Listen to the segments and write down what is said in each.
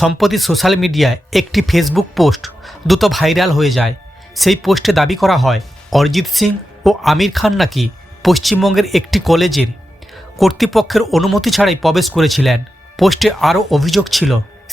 সম্প্রতি সোশ্যাল মিডিয়ায় একটি ফেসবুক পোস্ট দ্রুত ভাইরাল হয়ে যায়। সেই পোস্টে দাবি করা হয়, অরিজিৎ সিং ও আমির খান নাকি পশ্চিমবঙ্গের একটি কলেজের কর্তৃপক্ষের অনুমতি ছাড়াই প্রবেশ করেছিলেন। পোস্টে আরও অভিযোগ ছিল,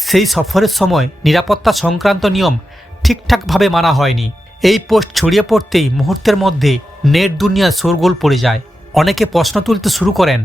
সেই সফরের সময় নিরাপত্তা সংক্রান্ত নিয়ম ঠিকঠাকভাবে মানা হয়নি। এই পোস্ট ছড়িয়ে পড়তেই মুহূর্তের মধ্যে নেট দুনিয়া শোরগোল পড়ে যায়। অনেকে প্রশ্ন তুলতে শুরু করেন,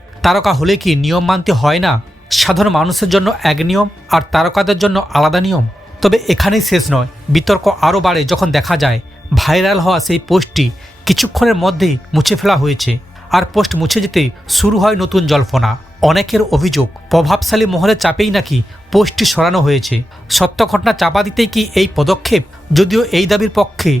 তারকা হলে কি নিয়ম মানতে হয় না? সাধারণ মানুষের জন্য এক নিয়ম আর তারকাদের জন্য আলাদা নিয়ম। তবে এখানেই শেষ নয়, বিতর্ক আরও বাড়ে যখন দেখা যায়, ভাইরাল হওয়া সেই পোস্টটি কিছুক্ষণের মধ্যেই মুছে ফেলা হয়েছে। আর পোস্ট মুছে যেতেই শুরু হয় নতুন জল্পনা। অনেকের অভিযোগ, প্রভাবশালী মহলের চাপেই নাকি পোস্টটি সরানো হয়েছে। সত্য ঘটনা চাপা দিতেই কি এই পদক্ষেপ? যদিও এই দাবির পক্ষে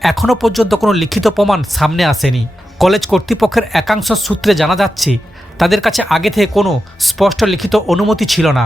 এখনও পর্যন্ত কোনো লিখিত প্রমাণ সামনে আসেনি। কলেজ কর্তৃপক্ষের একাংশ সূত্রে জানা যাচ্ছে তাদের কাছে আগে থেকে কোনো স্পষ্ট লিখিত অনুমতি ছিল না।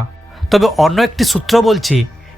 তবে অন্য একটি সূত্র বলছে,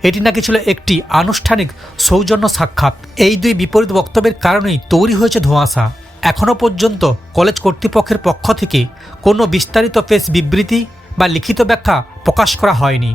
এটি নাকি ছিল একটি আনুষ্ঠানিক সৌজন্য সাক্ষাৎ। এই দুই বিপরীত বক্তব্যের কারণেই তৈরি হয়েছে ধোঁয়াশা। এখনও পর্যন্ত কলেজ কর্তৃপক্ষের পক্ষ থেকে কোনো বিস্তারিত প্রেস বিবৃতি বা লিখিত ব্যাখ্যা প্রকাশ করা হয়নি।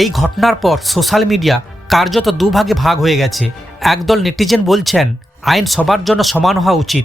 এই ঘটনার পর সোশ্যাল মিডিয়া কার্যত দুভাগে ভাগ হয়ে গেছে। একদল নেটিজেন বলছেন, আইন সবার জন্য সমান হওয়া উচিত।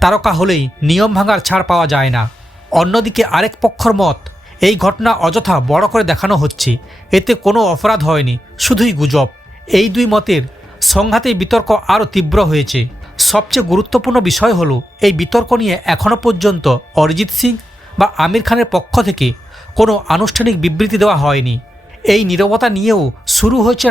তারকা হলেই নিয়ম ভাঙার ছাড় পাওয়া যায় না। অন্যদিকে আরেক পক্ষর মত, এই ঘটনা অযথা বড় করে দেখানো হচ্ছে। এতে কোনো অপরাধ হয়নি, শুধুই গুজব। এই দুই মতের সংঘাতে বিতর্ক আরও তীব্র হয়েছে। সবচেয়ে গুরুত্বপূর্ণ বিষয় হলো, এই বিতর্ক নিয়ে এখনও পর্যন্ত অরিজিৎ সিং বা আমির খানের পক্ষ থেকে কোনো আনুষ্ঠানিক বিবৃতি দেওয়া হয়নি। এই নীরবতা নিয়েও শুরু হয়েছে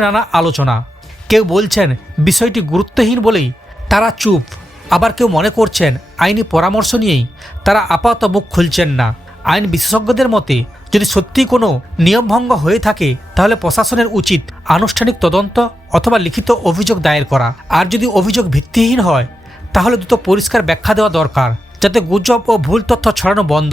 নানা আলোচনা। কেউ বলছেন, বিষয়টি গুরুত্বহীন বলেই তারা চুপ। আবার কেউ মনে করছেন আইনি পরামর্শ নিয়েই তারা আপাতত মুখ খুলছেন না। আইন বিশেষজ্ঞদের মতে, যদি সত্যি কোনো নিয়মভঙ্গ হয়ে থাকে, তাহলে প্রশাসনের উচিত আনুষ্ঠানিক তদন্ত অথবা লিখিত অভিযোগ দায়ের করা। আর যদি অভিযোগ ভিত্তিহীন হয়, তাহলে দ্রুত পরিষ্কার ব্যাখ্যা দেওয়া দরকার, যাতে গুজব ও ভুল তথ্য ছড়ানো বন্ধ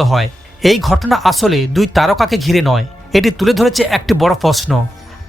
হয়। এই ঘটনা আসলে দুই তারকাকে ঘিরে নয়। এটি তুলে ধরেছে একটি বড় প্রশ্ন।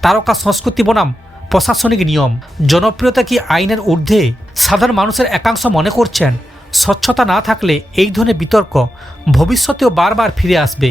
তারকা সংস্কৃতি বনাম প্রশাসনিক নিয়ম। জনপ্রিয়তা কি আইনের ঊর্ধ্বে? সাধারণ মানুষের একাংশ মনে করছেন, স্বচ্ছতা না থাকলে এই ধরনের বিতর্ক ভবিষ্যতেও বারবার ফিরে আসবে।